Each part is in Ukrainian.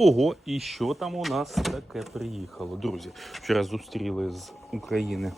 Ого, і що там у нас таке приїхало? Друзі, вчора зустріли з України.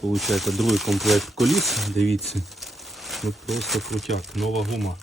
Получається, другий комплект коліс. Дивіться. Ну просто крутяк, нова гума.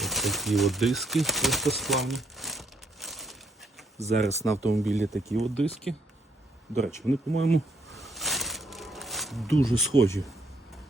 Ось такі от диски легкосплавні. Зараз на автомобілі такі от диски. До речі, вони, по-моєму, дуже схожі.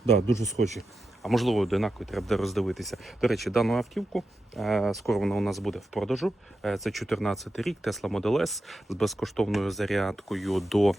Да, дуже схожі. А можливо, одинакові треба буде роздивитися. До речі, дану автівку е, скоро вона у нас буде в продажу. Е, це 14 рік, Tesla Model S з безкоштовною зарядкою до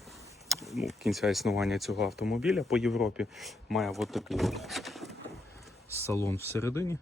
ну, кінця існування цього автомобіля по Європі. Має от такий от салон всередині.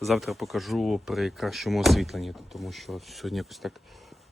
Завтра покажу при кращому освітленні, тому що сьогодні якось так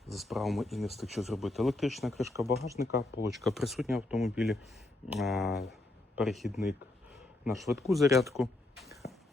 за справами і не встиг що зробити. Електрична кришка багажника, полочка присутня в автомобілі, е, перехідник на швидку зарядку.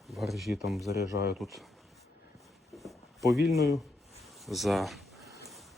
В гаражі там заряджаю тут повільною за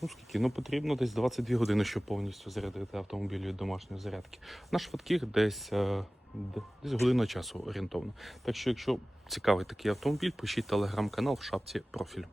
ну скільки ну потрібно десь 22 години, щоб повністю зарядити автомобіль від домашньої зарядки. На швидких десь, е, десь година часу орієнтовно. Так що, якщо цікавий такий автомобіль, пишіть телеграм-канал в шапці профілю.